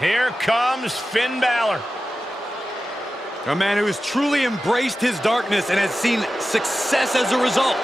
Here comes Finn Balor. A man who has truly embraced his darkness and has seen success as a result.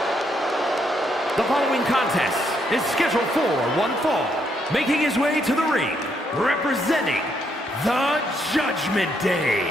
The following contest is scheduled for one fall. Making his way to the ring, representing the Judgment Day.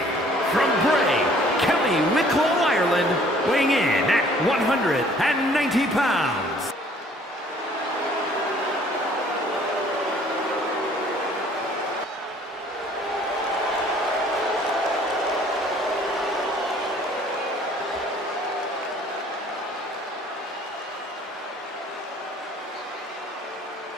From Bray, County Wicklow, Ireland, weighing in at 190 pounds.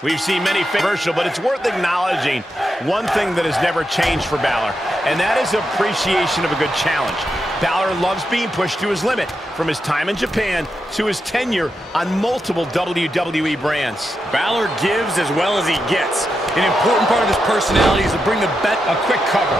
We've seen many commercial, but it's worth acknowledging one thing that has never changed for Balor, and that is appreciation of a good challenge. Balor loves being pushed to his limit, from his time in Japan to his tenure on multiple WWE brands. Balor gives as well as he gets. An important part of his personality is to bring the bet a quick cover.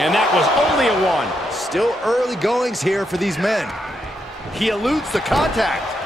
And that was only a one. Still early goings here for these men. He eludes the contact.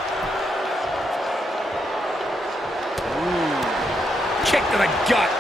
Kick to the gut.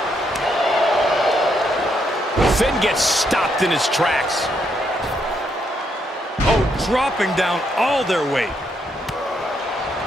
Finn gets stopped in his tracks. Oh, dropping down all their weight.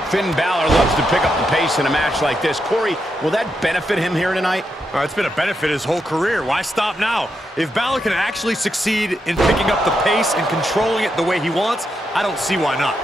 Finn Balor loves to pick up the pace in a match like this. Corey, will that benefit him here tonight? Uh, it's been a benefit his whole career. Why stop now? If Balor can actually succeed in picking up the pace and controlling it the way he wants, I don't see why not.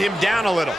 Him down a little.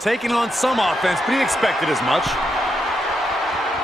Taking on some offense, but he expected as much.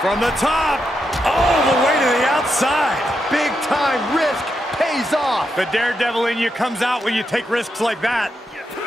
From the top, all the way to the outside. Big time risk pays off. The daredevil in you comes out when you take risks like that.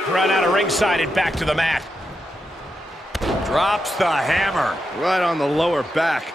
Run out of ringside and back to the mat. Drops the hammer. Right on the lower back.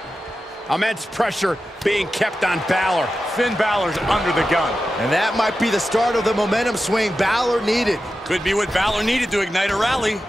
Immense pressure being kept on Balor. Finn Balor's under the gun. And that might be the start of the momentum swing Balor needed. Could be what Balor needed to ignite a rally.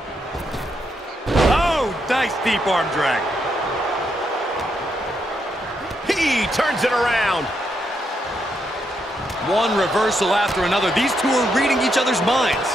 Oh, nice deep arm drag. He turns it around. One reversal after another. These two are reading each other's minds.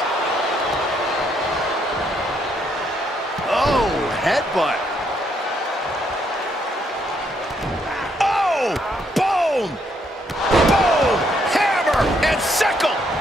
Oh, headbutt.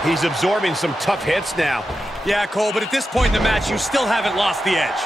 He's absorbing some tough hits now. Yeah, Cole, but at this point in the match, you still haven't lost the edge.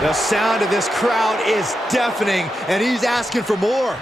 The sound of this crowd is deafening, and he's asking for more.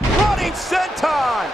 Running senton!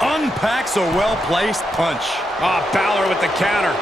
Unpacks a well-placed punch. Ah, oh, Balor with the counter.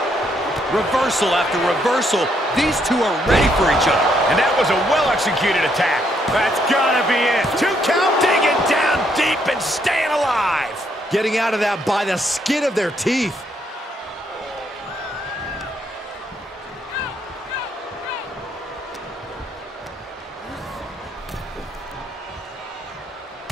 Reversal after reversal. These two are ready for each other. And that was a well-executed attack. That's gotta be it. Two count, digging down deep and staying alive. Getting out of that by the skin of their teeth.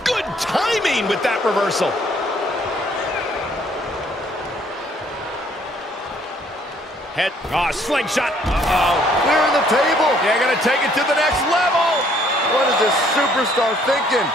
Good timing with that reversal. Head, oh, slingshot. Uh-oh. Clearing the table. Yeah, gonna take it to the next level. What is this superstar thinking?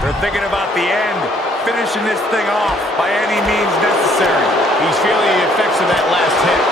They're thinking about the end, finishing this thing off by any means necessary. He's feeling the effects of that last hit.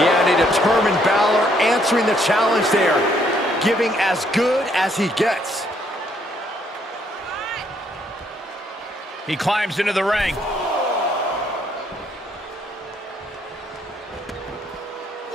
Yeah, and a determined Balor answering the challenge there. Giving as good as he gets. He climbs into the ring.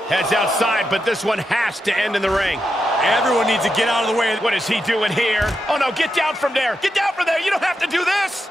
Heads outside, but this one has to end in the ring. Everyone needs to get out of the way. What is he doing here? Oh no, get down from there. Get down from there. You don't have to do this.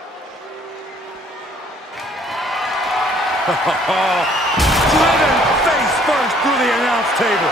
Driven face first through the announce table.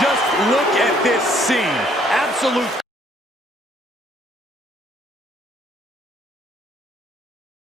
Just look at this scene. Absolute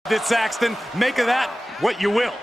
This Saxton, make of that what you will.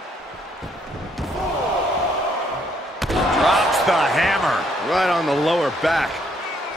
The hammer. Right on the lower back.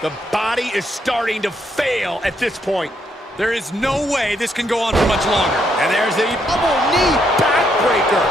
The body is starting to fail at this point. There is no way this can go on for much longer. And there's the double knee backbreaker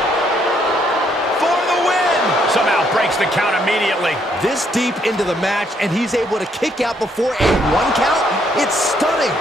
for the win. Somehow breaks the count immediately. This deep into the match, and he's able to kick out before a one count? It's stunning.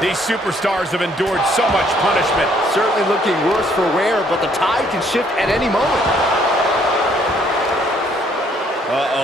These superstars have endured so much punishment. Certainly looking worse for wear, but the tide can shift at any moment.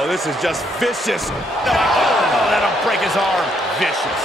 Uh-oh, this is just vicious. Oh, oh, that'll break his arm. Vicious.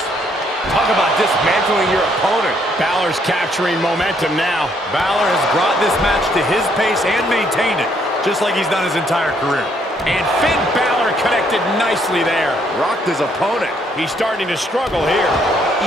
Talk about dismantling your opponent. Balor's capturing momentum now. Balor has brought this match to his pace and maintained it, just like he's done his entire career. And Finn Balor connected nicely there. Rocked his opponent. He's starting to struggle here.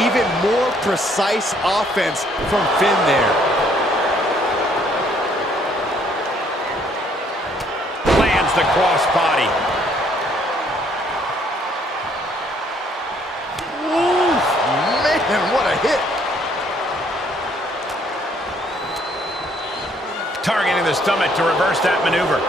Even more precise offense from Finn there. Lands the crossbody. Oof, man, what a hit. Targeting the stomach to reverse that maneuver.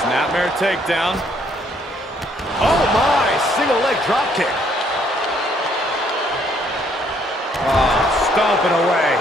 Snapmare takedown. Oh my, single leg drop kick. Stomping away.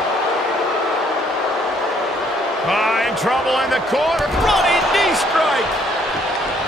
Ah, in trouble in the corner. Running knee strike.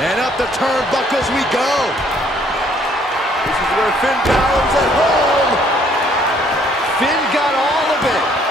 And up the turnbuckles we go. This is where Finn Balor's at home. Finn got all of it.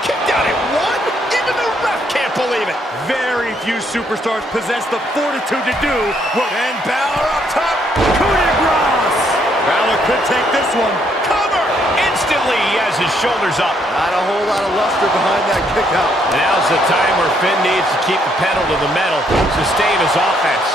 Kicked out at one. Even the ref can't believe it. Very few superstars possess the fortitude to do what... And Balor up top. Coup de grace. Balor could take this one. Cover. Instantly, he has his shoulders up. Not a whole lot of luster behind that kick out. Now's the time where Finn needs to keep the pedal to the metal, sustain his offense.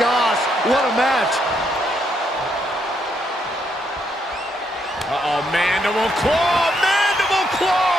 Gosh, what a match. Uh-oh, mandible claw, mandible claw!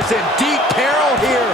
Balor's in deep peril here.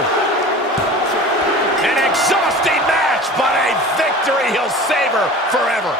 An exhausting match, but a victory he'll savor forever.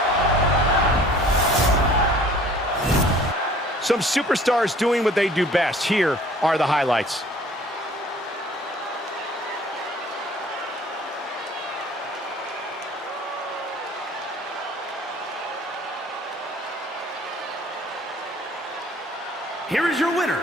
Some superstars doing what they do best. Here are the highlights. Here is your winner,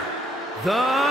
the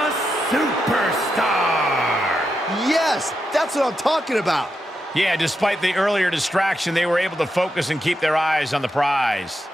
that's what I'm talking about. Yeah, despite the earlier distraction, they were able to focus and keep their eyes on the prize.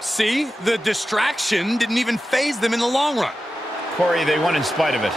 See? The distraction didn't even phase them in the long run. Corey, they won in spite of it.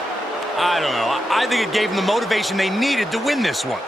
I don't know. I I think it gave them the motivation they needed to win this one.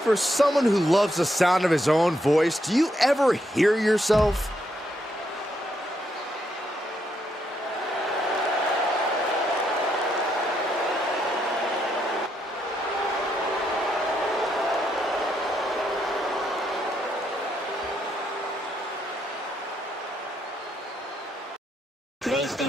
For someone who loves the sound of his own voice, do you ever hear yourself?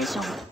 生活。